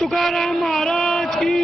तुकाराम महाराज की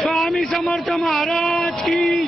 स्वामी समर्थ महाराज की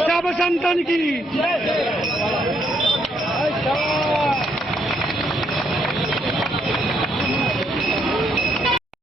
सब संतन की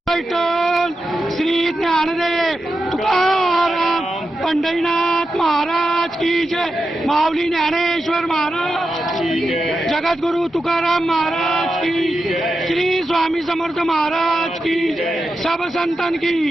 विठ्ठल श्री ज्ञानदेव तुकाराम पंढरीनाथ महाराज की जय. माऊली ज्ञानेश्वर महाराज की जय. जगद्गुरु तुकाराम महाराज की श्री स्वामी समर्थ महाराज की सब संतन की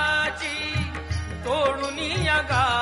तोडून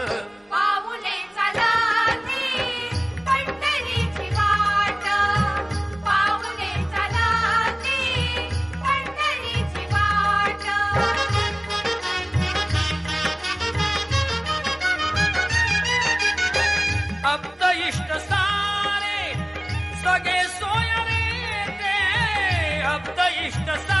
Krishna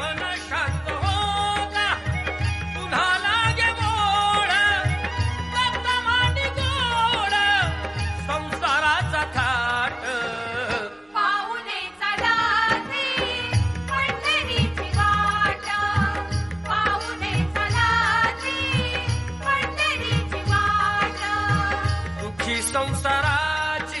संसाराची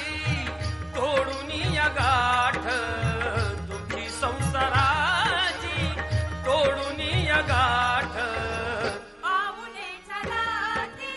तोडून या गाठ दुःखी संसाराची तोडून या गाठ पाऊले चलाती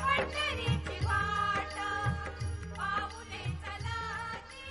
पंढरीची वाट पाऊले चलाती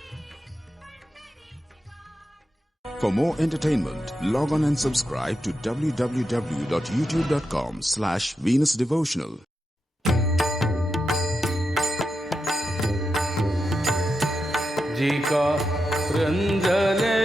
पंढरीची वाट For more entertainment, log on and subscribe to www.youtube.com slash Venus Devotional. जिका रंजले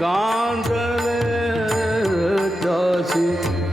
गांजले दासी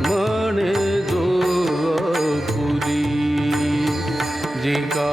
म्हणे जो पुरी जिका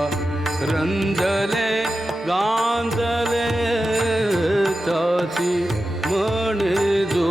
रंजले गांजले दासी म्हणे जो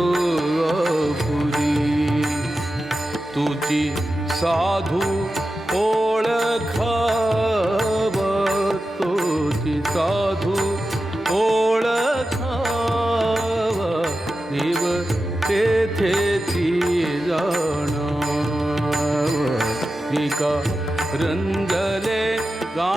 पुरी तुझी साधू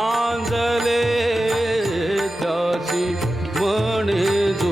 गांजले त्याची म्हणे जो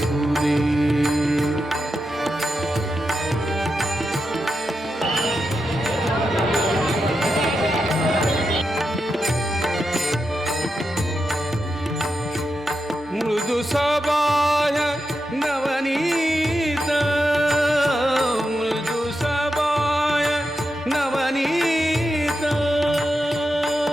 फुले मृदु सबाय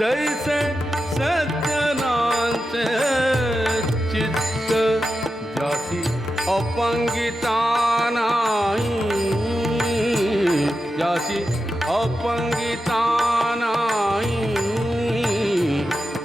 तैसे सज्जनांचे चित्त जासी अपंगिता नाही। जासी अपंगिता नाही।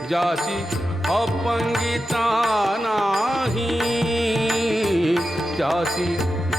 जासी अपंगिता नाही।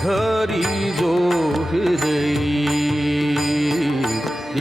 धरी जो हृदय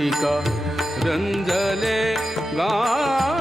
एका रंजले गाजले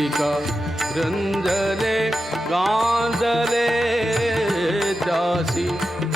एका रंजले गांजले त्यासी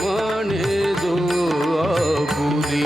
म्हणे जो आपुली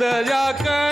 दया कर